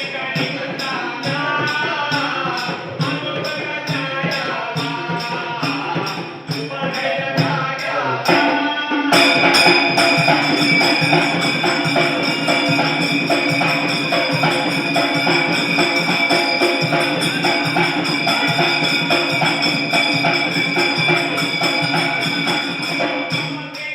Thank you, guys.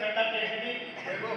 त्यासाठी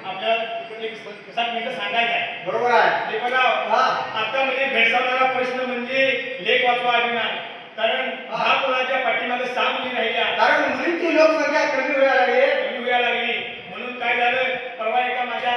आपल्याला एक सात मिनिटं सांगायचं आहे. बरोबर आहे. ते बघा हा. आता म्हणजे भेडसावणारा प्रश्न म्हणजे लेख वाचवा अभिमान कारण हा. मुलाच्या पाठीमागे सहा मुली राहिल्या. कारण मुलींची लोकसंख्या कमी व्हायला लागली. कमी व्हायला लागली. म्हणून काय झालं? परवा एका माझ्या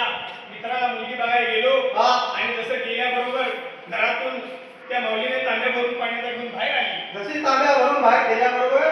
मित्राला मुलगी बघायला गेलो. हा. आणि जसं गेल्याबरोबर घरातून त्या माऊलीने तांब्या भरून पाण्याचा घेऊन बाहेर आली. जशी तांब्यावरून बाहेर गेल्याबरोबर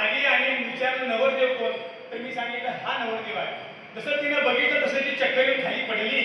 आली आणि विचारलं नवरदेव कोण? तर मी सांगितलं हा नवरदेव आहे. जसं तिनं बघितलं तसं ती चक्कर येऊन खाली पडली.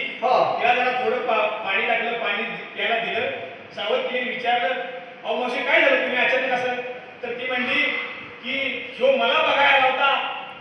तिला जरा थोडं पाणी टाकलं पाणी प्यायला दिलं. सावध तिने विचारलं अहो काय झालं? तुम्ही अचानक असं? तर ती म्हणली की जो मला बघायला होता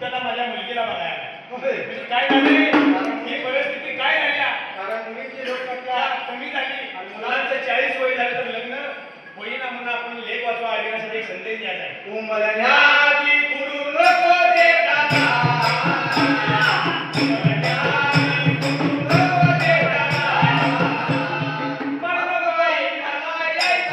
त्याला माझ्या मुलगीला बघायला काय झाले ही परिस्थिती काय झाल्या कमी झाली. मुलांचं चाळीस वय झालं तर लग्न. होईना म्हणून आपण लेख वाचवा आढळण्यासाठी संदेश द्यायचा आहे.